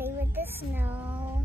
play with the snow.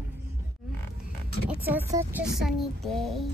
It's such a sunny day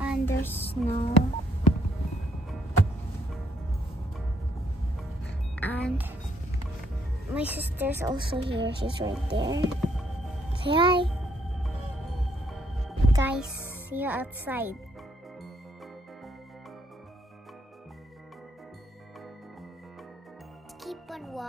and there's snow. And my sister's also here. She's right there. Say hi. Guys, see you outside.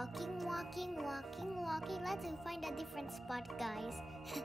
Walking, walking, walking, walking. Let's find a different spot, guys.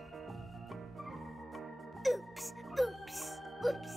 oops, oops, oops,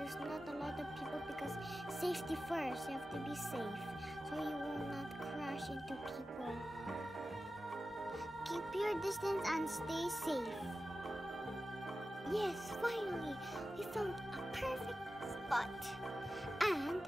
there's not a lot of people because safety first. You have to be safe so you will not crash into people. Keep your distance and stay safe. Yes, finally, we found a perfect spot. And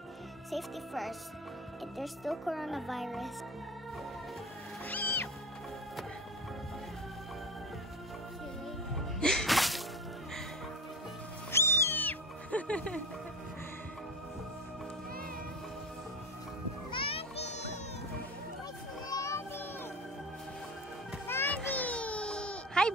safety first. If there's still coronavirus.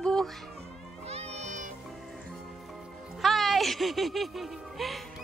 Boo. Hi. Hi,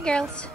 Hi, girls.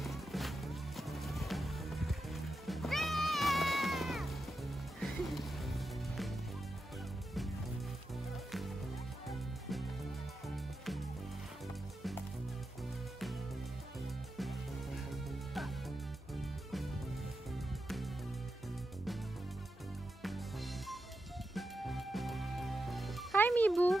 Hi, Mibu.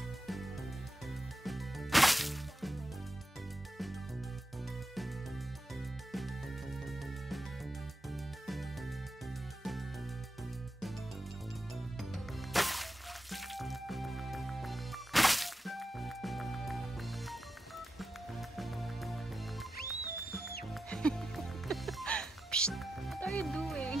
You doing?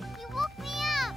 You woke me up.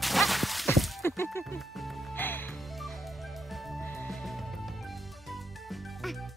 Eh,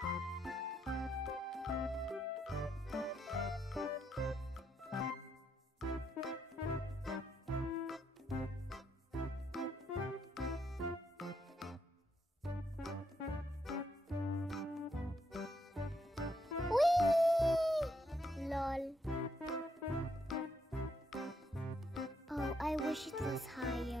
wish it was higher.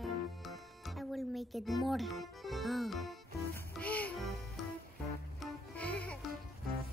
I will make it more. Oh.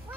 Whee!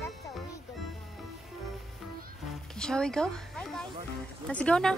That's a wee good boy. Okay, shall we go? Let's go now.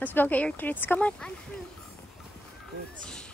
Let's go get your treats. Come on. It's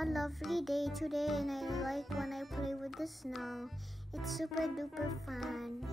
a lovely day today and I like when I play with the snow. It's super duper fun.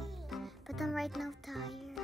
But I'm right now tired.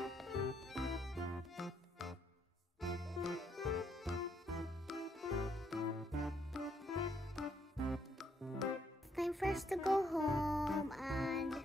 Time for us to go home and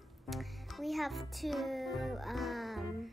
we have to um,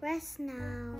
rest now.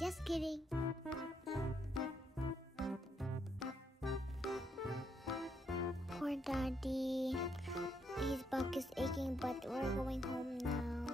Just kidding. Poor daddy. His back is aching, but we're going home now.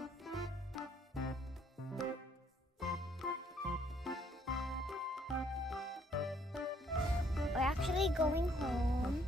We're actually going home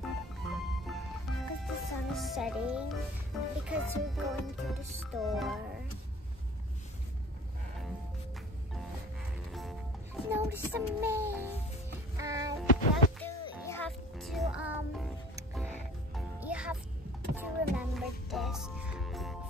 because the sun is setting because we're going to the store. Notice the maze and you have to you have to um you have to remember this.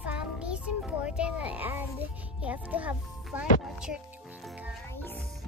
Family is important and you have to have fun what you're doing guys.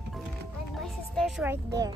And my sister's right there.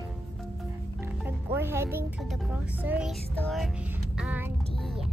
Like, We're heading to the grocery store and yeah.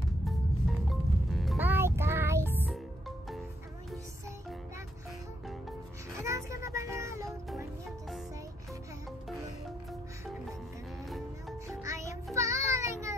Bye guys. And when you say that and I was gonna buy hello know I am falling in